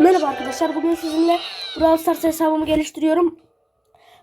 Merhaba arkadaşlar. Bugün sizinle Brawl Stars hesabımı geliştiriyorum.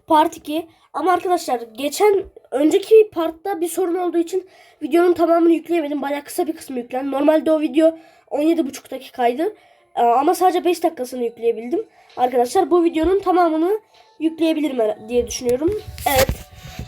Part 2. Ama arkadaşlar geçen önceki partta bir sorun olduğu için videonun tamamını yükleyemedim. Bayağı kısa bir kısmı yüklendi. Normalde o video 17,5 dakikaydı. Ee, Ama sadece 5 dakikasını yükleyebildim. Arkadaşlar bu videonun tamamını yükleyebilirim diye düşünüyorum. Evet.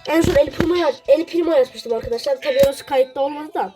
En son El Primo'yu El Primo'yu açmıştım arkadaşlar. Tabii orası kayıtta olmadı da.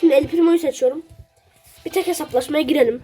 Şimdi El Primo'yu seçiyorum. Bir tek hesaplaşmaya girelim.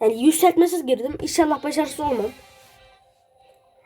Yani yükseltmesiz girdim. İnşallah başarısız olmam.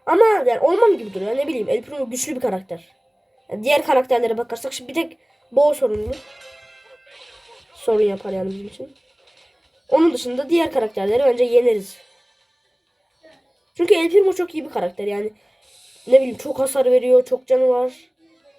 Ama yani olmam gibi duruyor. Ne bileyim El Primo güçlü bir karakter. Yani diğer karakterlere bakarsak şimdi bir tek Bo sorunlu. Sorun yapar yani bizim için. Onun dışında diğer karakterleri bence yeneriz. Çünkü El Primo çok iyi bir karakter yani. Ne bileyim çok hasar veriyor, çok canı var.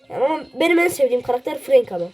Yani ama benim en sevdiğim karakter Frank ama.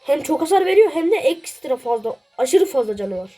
Hem çok hasar veriyor hem de ekstra fazla, aşırı fazla canı var.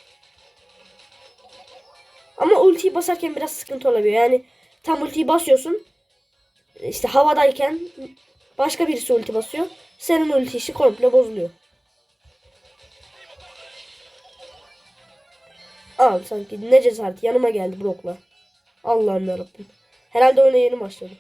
Ama ultiyi basarken biraz sıkıntı olabiliyor. Yani tam ultiyi basıyorsun. İşte havadayken başka birisi ulti basıyor. Senin ulti işi komple bozuluyor. Al sanki ne cesaret yanıma geldi Brock'la. Allah'ım yarabbim. Herhalde oyuna yeni başladı.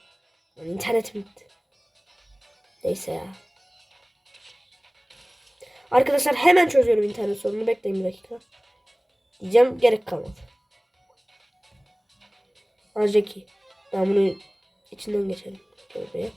Yani internetim gitti. Neyse ya. Arkadaşlar hemen çözüyorum internet sorununu. Bekleyin bir dakika. Diyeceğim gerek kalmadı. Ha Jackie. Ben bunu içinden geçelim. Şöyle.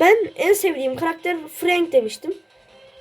Ben en sevdiğim karakter Frank demiştim.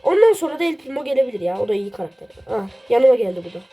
Ondan sonra da El Primo gelebilir ya. O da iyi karakter. Ah, yanıma geldi bu da.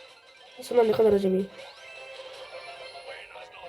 Aslında ne kadar acemi.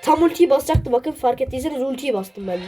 Tam ultiyi basacaktı bakın fark ettiyseniz ultiyi bastım ben de.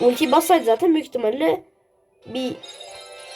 Ultiyi bassaydı zaten büyük ihtimalle bir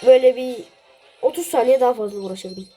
böyle bir 30 saniye daha fazla uğraşırdım.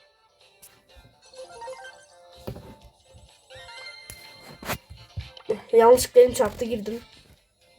Yanlışlıkla elim çarptı girdim.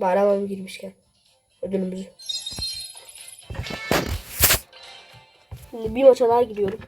Alalım girmişken. Ödülümüzü. Şimdi bir maça daha gidiyorum.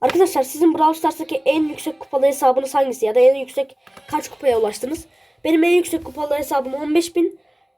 Arkadaşlar sizin Brawl Stars'taki en yüksek kupalı hesabınız hangisi ya da en yüksek kaç kupaya ulaştınız? Benim en yüksek kupalı hesabım 15.000.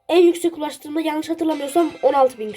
En yüksek ulaştığımda yanlış hatırlamıyorsam 16.000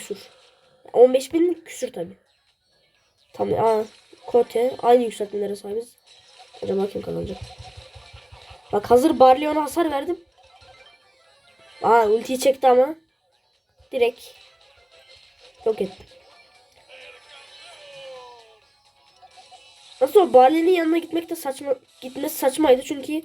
küsür. 15.000 küsür tabi. Tamam. Aa, Kote aynı yükseltmelere sahibiz. Acaba kim kazanacak? Bak hazır Barleyon'a hasar verdim. Aa ultiyi çekti ama. Direkt. Yok ettim. Nasıl o Barley'nin yanına gitmek de saçma gitmesi saçmaydı çünkü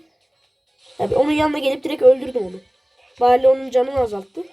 yani onun yanına gelip direkt öldürdüm onu. Barley onun canını azalttı.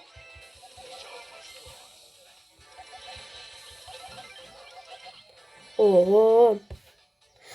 Oo.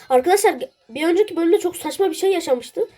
Arkadaşlar bir önceki bölümde çok saçma bir şey yaşamıştı.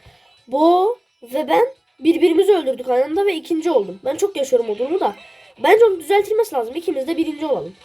Bo ve ben birbirimizi öldürdük aynı anda ve ikinci oldum. Ben çok yaşıyorum o durumu da. Bence onu düzeltilmesi lazım. İkimiz de birinci olalım.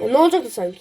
Ya ne olacaktı sanki?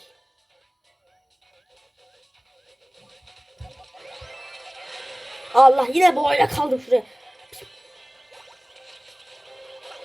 Allah yine boğayla kaldım şuraya.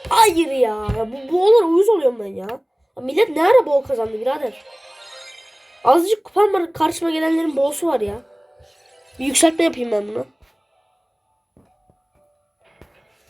Hayır ya. ya bu boğalar uyuz oluyorum ben ya. Millet ne ara boğa kazandı birader. Azıcık kupam var. Karşıma gelenlerin boğası var ya. Bir yükseltme yapayım ben bunu.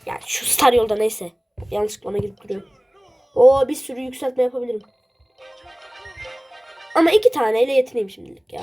Ya şu star yolda neyse. Yanlışlıkla ona girip duruyorum. Oo bir sürü yükseltme yapabilirim. Ama iki taneyle yetineyim şimdilik ya.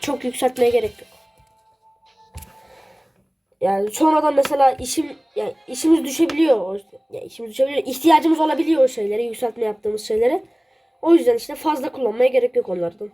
Çok yükseltmeye gerek yok. Yani sonradan mesela işim yani işimiz düşebiliyor. Yani işimiz düşebiliyor. İhtiyacımız olabiliyor o şeylere, yükseltme yaptığımız şeylere. O yüzden işte fazla kullanmaya gerek yok onlardan.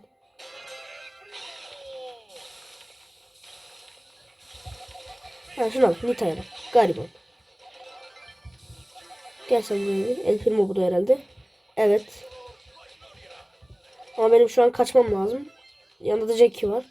Ha şuna bak Nita'ya bak. Gariban. Gel sen buraya. bir. El burada herhalde. Evet. Ama benim şu an kaçmam lazım. Yanında da Jackie var.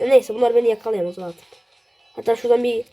Neyse bunlar beni yakalayamaz artık. Hatta şuradan bir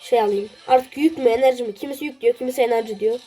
şey alayım. Artık yük mü enerji mi? Kimisi yük diyor, kimisi enerji diyor.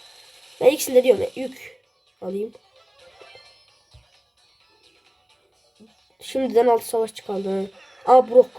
Ben ikisini de diyorum. Yük alayım. Şimdiden altı savaş çıkardı. Aa Brock.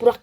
Burak.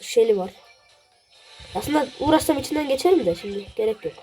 Şeli var. Aslında uğraşsam içinden geçerim de şimdi gerek yok.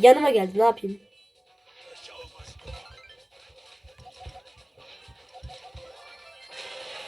Yanıma geldi ne yapayım?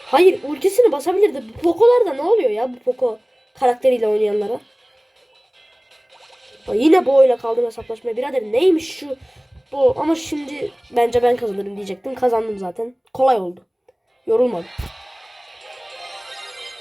Hayır ultisini basabilirdi. Bu Poco'larda ne oluyor ya bu Poco karakteriyle oynayanlara? Ya yine boyla kaldım hesaplaşmaya. Birader neymiş şu bu ama şimdi bence ben kazanırım diyecektim. Kazandım zaten. Kolay oldu. Yorulmadım.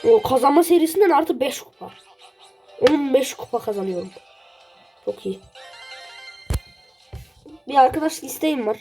O kazanma serisinden artı 5 kupa. 15 kupa kazanıyorum. Çok iyi. Bir arkadaş isteğim var.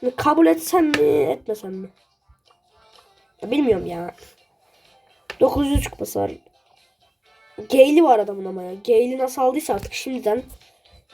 Şimdi kabul etsem mi etmesem mi? Ya bilmiyorum ya. 903 kupası var. Gale'i var adamın ama ya. Gale'i nasıl aldıysa artık şimdiden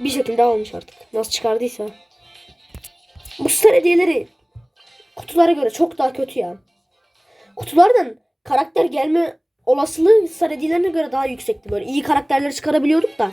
bir şekilde almış artık. Nasıl çıkardıysa. Bu star hediyeleri kutulara göre çok daha kötü ya. Kutulardan karakter gelme olasılığı star hediyelerine göre daha yüksekti. Böyle iyi karakterleri çıkarabiliyorduk da.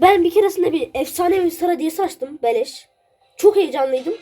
Ben bir keresinde bir efsane bir star hediyesi açtım. Beleş. Çok heyecanlıydım.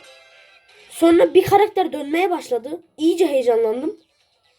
Sonra bir karakter dönmeye başladı. İyice heyecanlandım.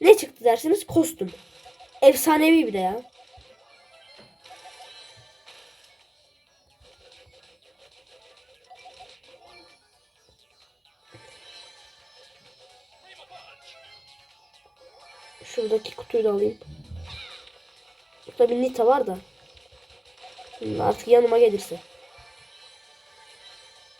Ne çıktı dersiniz? Kostüm. Efsanevi bir de ya. Şuradaki kutuyu da alayım. Burada bir Nita var da. Şimdi artık yanıma gelirse.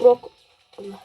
Brock. Allah.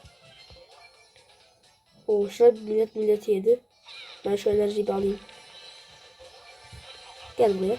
Oo şuna millet milleti yedi. Ben şu enerjiyi bir alayım. Gel buraya.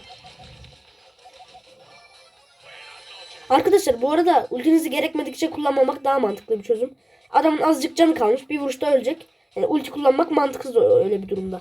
Arkadaşlar bu arada ultinizi gerekmedikçe kullanmamak daha mantıklı bir çözüm. Adamın azıcık canı kalmış. Bir vuruşta ölecek. Yani ulti kullanmak mantıksız öyle bir durumda.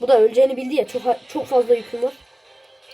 Bu da öleceğini bildi ya. Çok çok fazla yüküm var.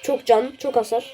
Çok can, çok hasar.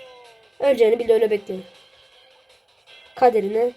Öleceğini bildi öyle bekliyor. Kaderine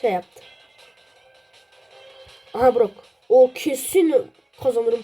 şey yaptı. Aha Brock. O kesin kazanırım.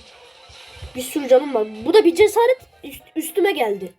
Bir sürü canım var. Bu da bir cesaret üst- üstüme geldi.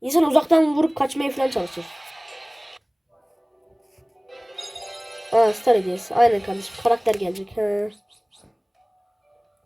İnsan uzaktan vurup kaçmaya falan çalışır. Aa star hediyesi. Aynen kardeşim. Karakter gelecek. He.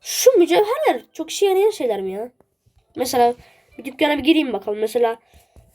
Şu mücevherler çok işe yarayan şeyler mi ya? Mesela bir dükkana bir gireyim bakalım. Mesela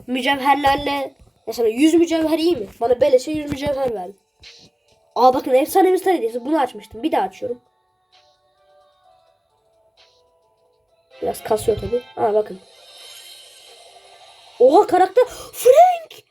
mücevherlerle mesela 100 mücevher iyi mi? Bana beleşe 100 mücevher ver. Aa bakın efsane star hediyesi. Bunu açmıştım. Bir daha açıyorum. Biraz kasıyor tabi. Aa bakın. Oha karakter. Frank!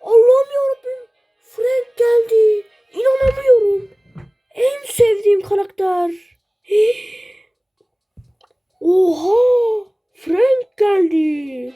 Allah'ım yarabbim. Frank geldi. İnanamıyorum. En sevdiğim karakter. Oha! Frank geldi.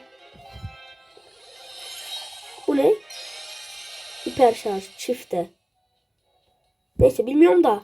Bu ne? Hiper şarj çifte. Neyse bilmiyorum da.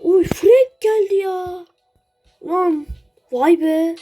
Uy Frank geldi ya. Lan vay be.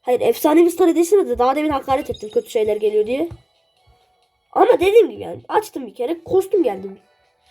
Hayır efsanevi star hediyesine de daha demin hakaret ettim kötü şeyler geliyor diye. Ama dediğim gibi yani açtım bir kere kostüm geldi.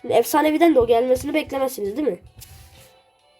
Şimdi efsaneviden de o gelmesini beklemezsiniz değil mi?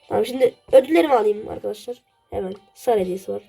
Tamam şimdi ödüllerimi alayım arkadaşlar. Hemen star hediyesi var.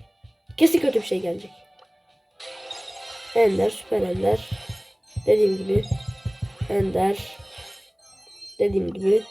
Kesin kötü bir şey gelecek. Ender, süper ender. Dediğim gibi. Ender. Dediğim gibi.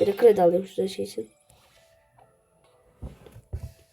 Bir de kredi alıyorum şurada şey için.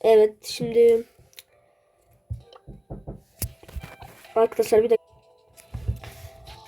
Evet şimdi arkadaşlar bir de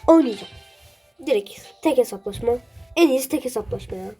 oynayacağım. Direkt tek hesaplaşma. En iyisi tek hesaplaşma ya.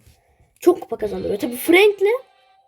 Çok kupa kazandırıyor. Tabii Frank'le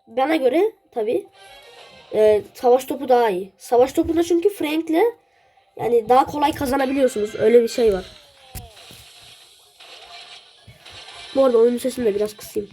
bana göre tabii e, savaş topu daha iyi. Savaş topunda çünkü Frank'le yani daha kolay kazanabiliyorsunuz. Öyle bir şey var. Bu arada oyunun sesini de biraz kısayım.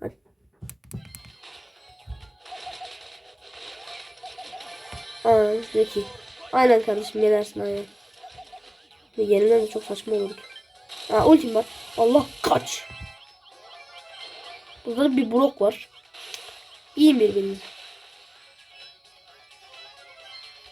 Hadi. Aa, Zeki. Aynen kardeşim yenersin aynen. Ve Yenilmen de çok saçma olurdu. Aa ultim var. Allah kaç. Burada da bir blok var. İyi birbiriniz.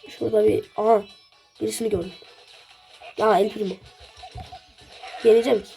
Şurada bir aha birisini gördüm. Aa El Primo. Yeneceğim ki.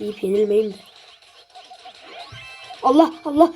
Deyip yenilmeyeyim de. Allah Allah.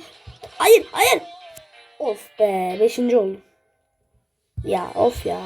Hayır hayır. Of be. Beşinci oldum. Ya of ya.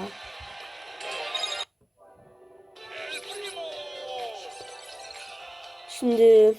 Şimdi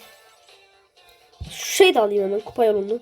şu şey de alayım hemen kupa yolunu.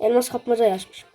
Elmas kapmaca açmışım.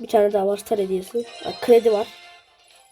Bir tane daha var star hediyesi. Ha, kredi var.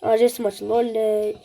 ACS maçı oley.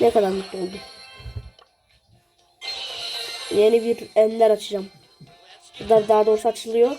Ne kadar mutlu oldum. Yeni bir ender açacağım. Daha, daha doğrusu açılıyor.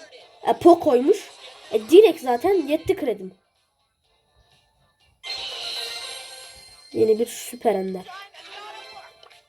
E, Poco'ymuş. E, direkt zaten yetti kredim. Yeni bir süper ender.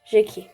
Jackie.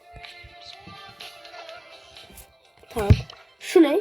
Tamam. Şu ne?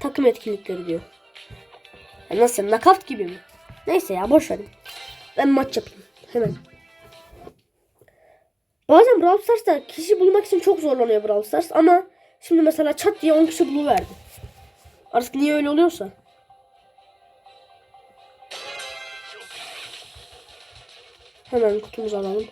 Takım etkinlikleri diyor. Ya nasıl? Nakavt gibi mi? Neyse ya boş verin. Ben maç yapayım. Hemen. Bazen Brawl Stars'ta kişi bulmak için çok zorlanıyor Brawl Stars ama şimdi mesela çat diye 10 kişi buluverdi. Artık niye öyle oluyorsa. Hemen kutumuzu alalım.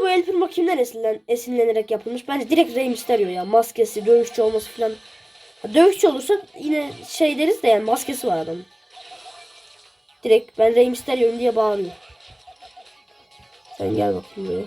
Bu El Primo kimden esinlen, esinlenerek yapılmış? Bence direkt Rey Mysterio ya. Maskesi, dövüşçü olması falan. Ha, Dövüşçü olursa yine şey deriz de yani maskesi var adamın. Direkt ben Rey Mysterio'yum diye bağırıyor. Sen gel bakayım buraya.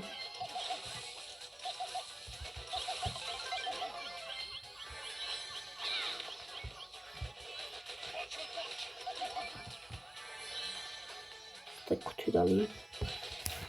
Kutuyu da alayım.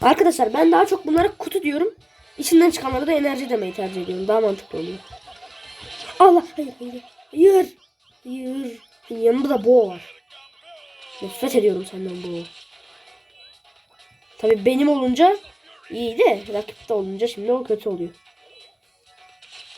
Arkadaşlar ben daha çok bunlara kutu diyorum. İçinden çıkanlara da enerji demeyi tercih ediyorum. Daha mantıklı oluyor. Allah hayır hayır. Hayır. Hayır. Yanımda da boğa var. Nefret ediyorum senden boğa. Tabi benim olunca iyi de rakipte olunca şimdi o kötü oluyor.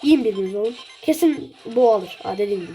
Yiyin birbiriniz oğlum. Kesin boğa alır. Ha dediğim gibi.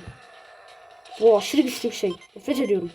Bu aşırı güçlü bir şey. Nefret ediyorum.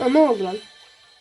Aa, ne oldu lan?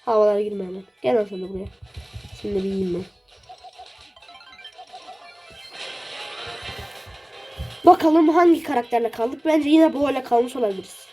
Havalara girme hemen. Gel lan sen de buraya. De bir yiyeyim ben. Bakalım hangi karakterle kaldık. Bence yine bu ile kalmış olabiliriz.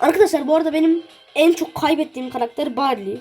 Arkadaşlar bu arada benim en çok kaybettiğim karakter Barley.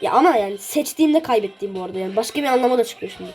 Ya ama yani seçtiğimde kaybettiğim bu arada yani. Başka bir anlama da çıkıyor şimdi.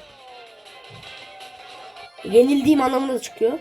Yenildiğim anlamına da çıkıyor.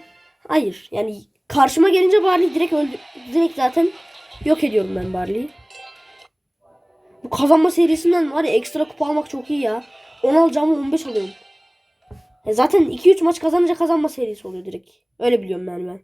Hayır yani karşıma gelince Barley direkt öldü. Direkt zaten yok ediyorum ben Barley'i. Bu kazanma serisinden var ya ekstra kupa almak çok iyi ya. 10 alacağımı 15 alıyorum. E zaten 2-3 maç kazanınca kazanma serisi oluyor direkt. Öyle biliyorum yani ben.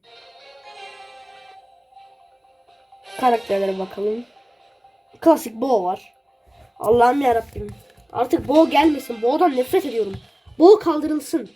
Karakterlere bakalım. Klasik Bo var. Allah'ım yarabbim. Artık Bo gelmesin. Bo'dan nefret ediyorum. Bo kaldırılsın.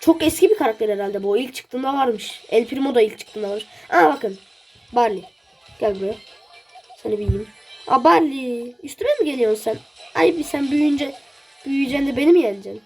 Çok eski bir karakter herhalde bu. İlk çıktığında varmış. El Primo da ilk çıktığında varmış. Aa bakın. Barley. Gel buraya. Seni bir yiyeyim. Aa. Üstüme mi geliyorsun sen? Ay bir sen büyüyünce büyüyeceksin de beni mi yeneceksin?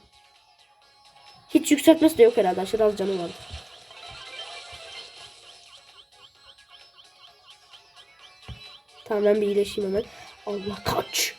Hiç yükseltmesi de yok herhalde. Aşırı az canı var. Tamam ben bir iyileşeyim hemen. Allah kaç.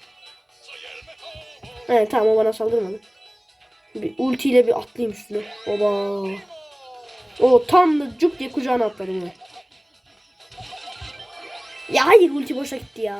Evet tamam o bana saldırmadı. Bir ultiyle bir atlayayım üstüne. Oba. O tam da cuk diye kucağına atladım ya. Ya hayır ulti boşa gitti ya.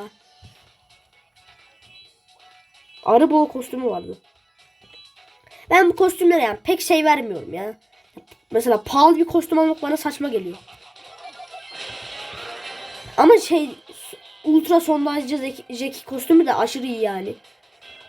Arı boğa kostümü vardı. Ben bu kostümlere yani pek şey vermiyorum ya. Mesela pahalı bir kostüm almak bana saçma geliyor. Ama şey ultra sondajcı Jackie kostümü de aşırı iyi yani.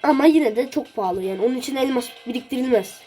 Ama yine de çok pahalı yani. Onun için elmas biriktirilmez.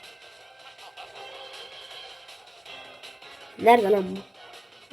Nerede lan bu?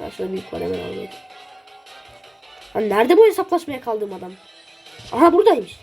Ben şöyle büyük var hemen alayım. Ha, nerede bu hesaplaşmaya kaldığım adam? Aha buradaymış.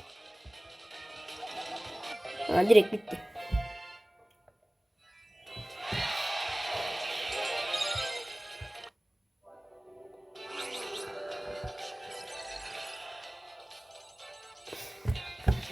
Ha, direkt bitti.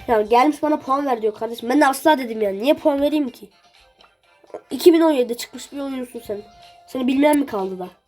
Ya gelmiş bana puan ver diyor kardeşim. Ben de asla dedim yani. Niye puan vereyim ki? 2017'de çıkmış bir oyuncusun sen. Seni bilmeyen mi kaldı da?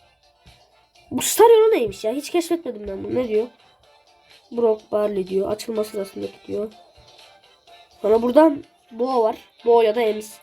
Bu Star neymiş ya? Hiç keşfetmedim ben bunu. Ne diyor? Brock Barley diyor. Açılma sırasındaki diyor. Sonra buradan Bo var. Bo ya da Ems.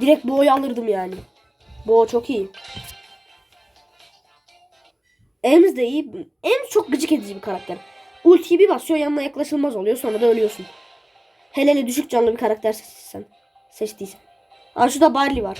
Direkt Bo'yu alırdım yani. Bo çok iyi. Ems de iyi. Ems çok gıcık edici bir karakter. Ultiyi bir basıyor yanına yaklaşılmaz oluyor sonra da ölüyorsun. Hele hele düşük canlı bir karakter seçtiysen. Seçtiysen. Aa şurada Barley var.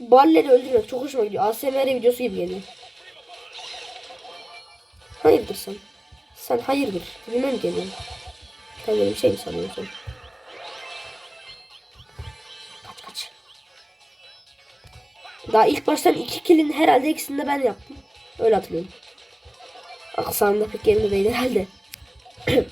Barley'i öldürmek çok hoşuma gidiyor. ASMR videosu gibi geliyor. Hayırdır sen? Sen hayırdır? Dibime mi geliyorsun? Sen benim şey mi sanıyorsun? Kaç kaç. Daha ilk baştan iki killin herhalde ikisini de ben yaptım. Öyle hatırlıyorum. Aksanında pek yerinde değil herhalde.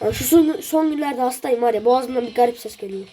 Yani şu son, son günlerde hastayım var ya boğazımdan bir garip ses geliyor.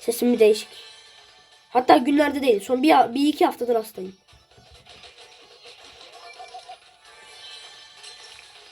Sesim bir değişik. Hatta günlerde değil. Son bir, bir iki haftadır hastayım.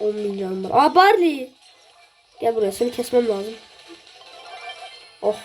10 milyon var. Aa Barley. Gel buraya seni kesmem lazım. Oh.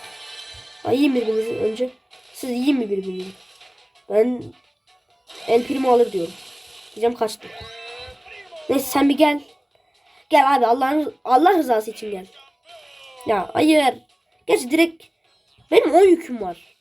Ay yiyin birbirinizi önce. Siz yiyin mi birbirinizi? Ben El Primo alır diyorum. Diyeceğim kaçtı. Neyse sen bir gel. Gel abi Allah'ın Allah rızası için gel. Ya hayır. Gerçi direkt benim 10 yüküm var.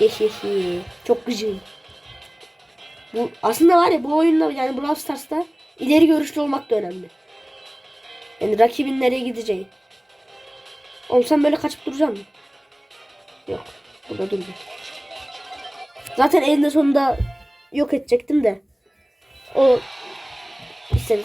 Yeş. Çok gıcığım. Bu aslında var ya bu oyunda yani Brawl Stars'ta ileri görüşlü olmak da önemli. Yani rakibin nereye gideceği. Oğlum böyle kaçıp duracaksın mı? Yok. Burada dur bir. Zaten eninde sonunda yok edecektim de. O işte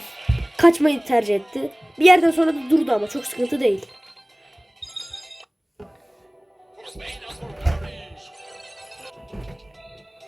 kaçmayı tercih etti. Bir yerden sonra da durdu ama çok sıkıntı değil.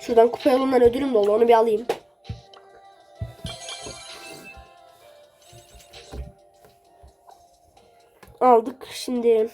Şuradan kupa yolundan ödülüm dolu onu bir alayım. Aldık şimdi.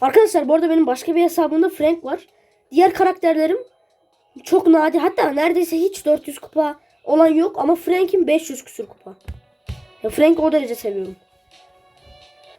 Arkadaşlar bu arada benim başka bir hesabımda Frank var. Diğer karakterlerim çok nadir. Hatta neredeyse hiç 400 kupa olan yok ama Frank'in 500 küsür kupa. Ya Frank o derece seviyorum.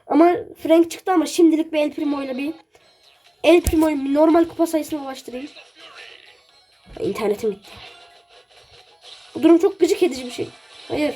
Ama Frank çıktı ama şimdilik bir El Primo ile bir El Primo'yu normal kupa sayısına ulaştırayım. İnternetim gitti. Bu durum çok gıcık edici bir şey. Hayır.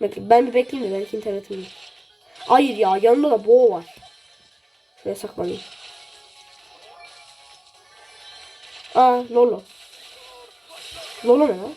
Bekle, ben bir bekleyeyim mi? Belki internetim gitti. Hayır ya yanında da boğ var. Şuraya saklanayım. Aa Lolo. Lolo ne lan?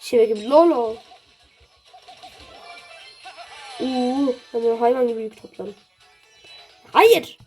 Şive gibi Lolo. Uuu ben hayvan gibi yük topladım. Hayır.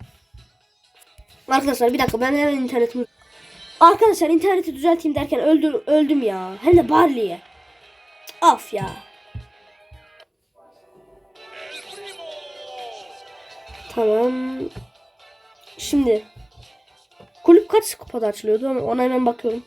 Arkadaşlar bir dakika ben hemen internetimi... Arkadaşlar interneti düzelteyim derken öldüm, öldüm ya. Hem de Barley'e. Af ya. Tamam. Şimdi kulüp kaç kupada açılıyordu ona hemen bakıyorum.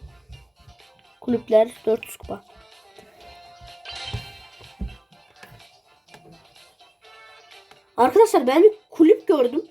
Kulüpler 400 kupa. Arkadaşlar ben bir kulüp gördüm.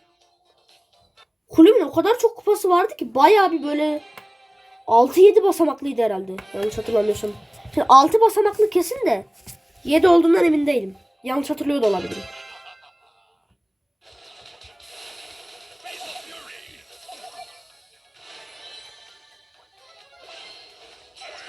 Kulübün o kadar çok kupası vardı ki bayağı bir böyle 6-7 basamaklıydı herhalde. Yanlış hatırlamıyorsam. Şimdi 6 basamaklı kesin de 7 olduğundan emin değilim. Yanlış hatırlıyor da olabilirim.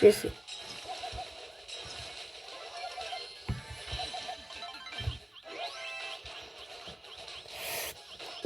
Jesse.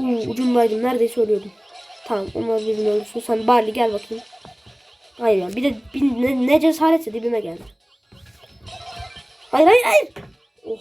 Uuu ucundaydım. Neredeyse ölüyordum. Tamam onlar birbirini öldürsün. Sen Barley gel bakayım. Hayır ya bir de bir, ne, ne cesaretse dibime geldi. Hayır hayır hayır. Oh.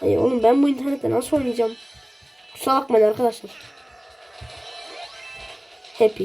Hayır oğlum ben bu internette nasıl oynayacağım? Kusura bakmayın arkadaşlar. Happy.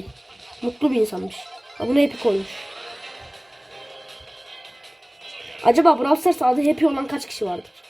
Mutlu bir insanmış. Ha, bunu Happy koymuş. Acaba Brawl Stars'ta adı Happy olan kaç kişi vardır?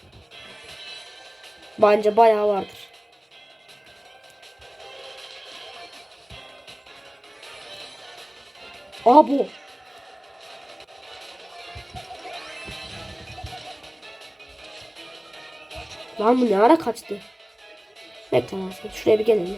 Bence bayağı vardır. Aa bu. Lan bu ne ara kaçtı? Bekle lan. Şuraya bir gel hele.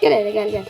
Gel hele gel gel.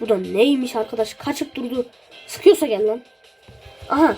Bu da neymiş arkadaş? Kaçıp durdu. Sıkıyorsa gel lan. Aha.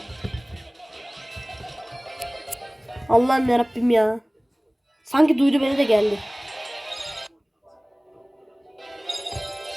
Allah'ım yarabbim ya. Sanki duydu beni de geldi.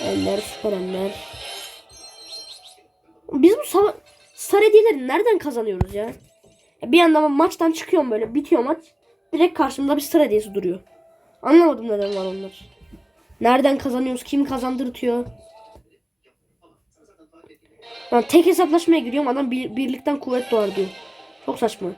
Eller süper eller. Biz bu sa- star hediyeleri nereden kazanıyoruz ya? Bir anda maçtan çıkıyorum böyle bitiyor maç. Direkt karşımda bir star hediyesi duruyor. Anlamadım neden var onlar. Nereden kazanıyoruz? Kim kazandırtıyor? Ben tek hesaplaşmaya giriyorum adam bir- birlikten kuvvet doğar diyor. Çok saçma.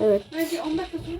Evet. Belki 10 dakika sonra.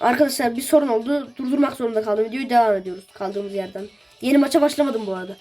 Arkadaşlar bir sorun oldu. Durdurmak zorunda kaldım. Videoyu devam ediyoruz kaldığımız yerden. Yeni maça başlamadım bu arada.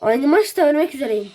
Aynı maçta ölmek üzereyim.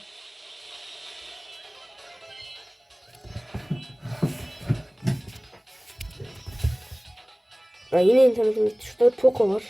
Ya yine internetim gitti. Şurada Poco var.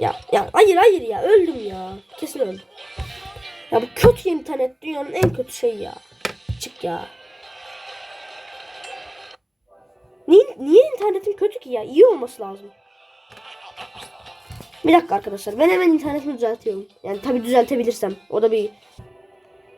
Ya ya hayır hayır ya öldüm ya. Kesin öldüm. Ya bu kötü internet dünyanın en kötü şeyi ya. Çık ya. Niye, niye internetim kötü ki ya? İyi olması lazım. Bir dakika arkadaşlar. Ben hemen internetimi düzeltiyorum. Yani tabii düzeltebilirsem. O da bir...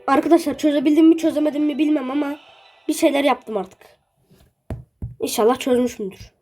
Arkadaşlar çözebildim mi çözemedim mi bilmem ama bir şeyler yaptım artık. İnşallah çözmüşümdür.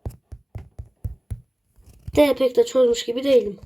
De pek de çözmüş gibi değilim.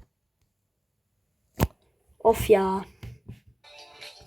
Of ya.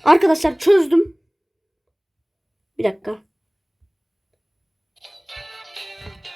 Arkadaşlar çözdüm. Bir dakika.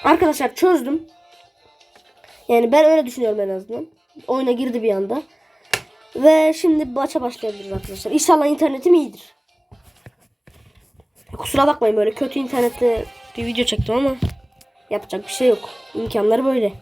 Arkadaşlar çözdüm. Yani ben öyle düşünüyorum en azından. Oyuna girdi bir anda. Ve şimdi maça başlayabiliriz arkadaşlar. İnşallah internetim iyidir. Kusura bakmayın böyle kötü internette bir video çektim ama yapacak bir şey yok. İmkanları böyle.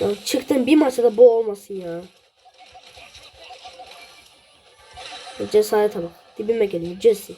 Ya çıktım bir maçta da bu olmasın ya. Cesarete bak. Dibime geliyor. Jesse.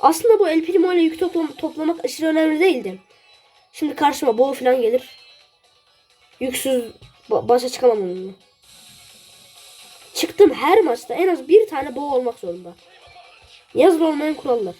Aslında bu El Primo ile yük toplam toplamak aşırı önemli değildi. Şimdi karşıma boğ falan gelir. Yüksüz ba- başa çıkamam onunla. Çıktım her maçta en az bir tane boğ olmak zorunda. Yazılı olmayan kurallar.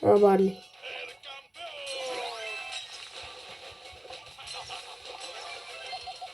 Ha Barley.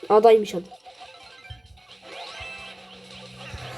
Adaymış adı.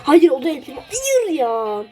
Hayır o da El. Hayır ya.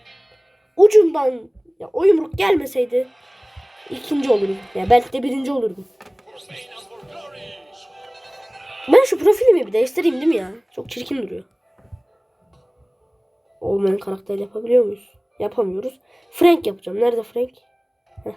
Ucundan ya o yumruk gelmeseydi ikinci olurdum. Ya belki de birinci olurdum. Ben şu profilimi bir değiştireyim değil mi ya? Çok çirkin duruyor. Olmayan karakter yapabiliyor muyuz? Yapamıyoruz. Frank yapacağım. Nerede Frank? Heh.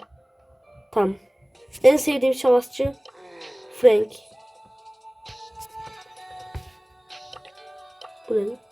Tamam. En sevdiğim savaşçı Frank. Bu ne?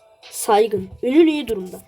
Saygın. Ünün iyi durumda.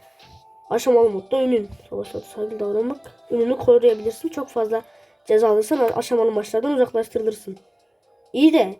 Aşamalı modda ünün. Savaşlarda saygılı davranmak. Ününü koruyabilirsin. Çok fazla ceza alırsan aşamalı maçlardan uzaklaştırılırsın. İyi de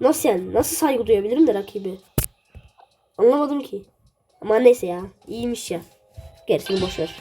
nasıl yani? Nasıl saygı duyabilirim de rakibi? Anlamadım ki. Ama neyse ya. İyiymiş ya. Gerisini boş ver.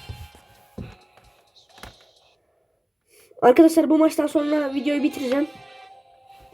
Arkadaşlar bu maçtan sonra videoyu bitireceğim.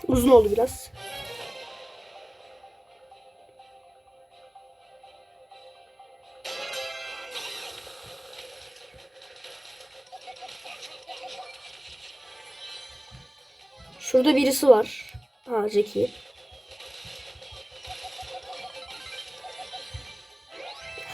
Uzun oldu biraz. Şurada birisi var. Ha Jackie.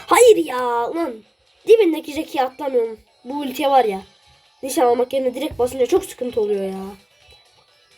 Hayır ya ulan. Dibindeki Jackie'yi atlamıyorum. Bu ultiye var ya. Nişan almak yerine direkt basınca çok sıkıntı oluyor ya.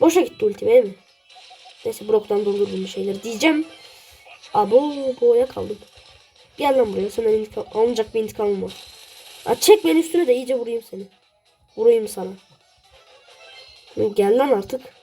Boşa gitti ulti değil mi? Neyse Brock'tan doldurdum bir şeyler diyeceğim. Abo boğaya kaldım. Gel lan buraya senden intikam, alınacak bir intikamım var. Ha, çek beni üstüne de iyice vurayım seni. Vurayım sana. Gel lan artık.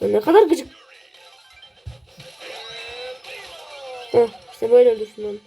Ya ne kadar gıcık. Heh, işte böyle ölürsün.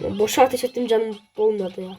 Ya boşa ateş ettim canım dolmadı ya.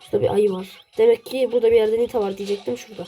Şurada bir ayı var. Demek ki burada bir yerde Nita var diyecektim şurada.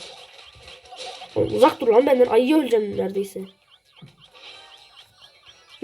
Oğlum uzak dur lan benden ayıyı öleceğim neredeyse.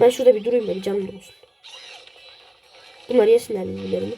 Ben şurada bir durayım da bir canım dolsun. Bunlar yesinler birbirlerini.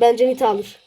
Bence Nita alır.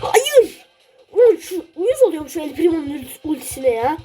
Hayır! Ulan şu uyuz oluyorum şu El Primo'nun ult- ultisine ya.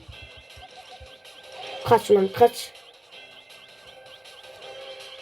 Kaç lan kaç.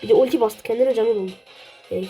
Bir de ulti bastı kendine canı doldu. Herif.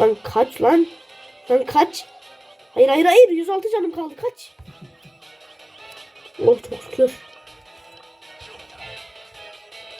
Lan kaç lan. Lan kaç. Hayır hayır hayır 106 canım kaldı kaç. Oh çok şükür.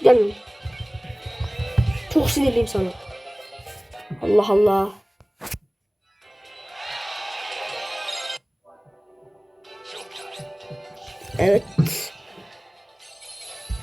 Gel lan. Çok sinirliyim sana. Allah Allah. Evet.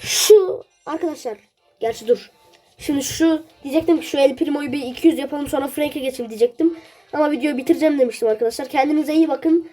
Şu arkadaşlar. Gerçi dur. Şimdi şu diyecektim ki şu El Primo'yu bir 200 yapalım sonra Frank'e geçelim diyecektim. Ama videoyu bitireceğim demiştim arkadaşlar. Kendinize iyi bakın.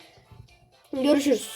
Görüşürüz.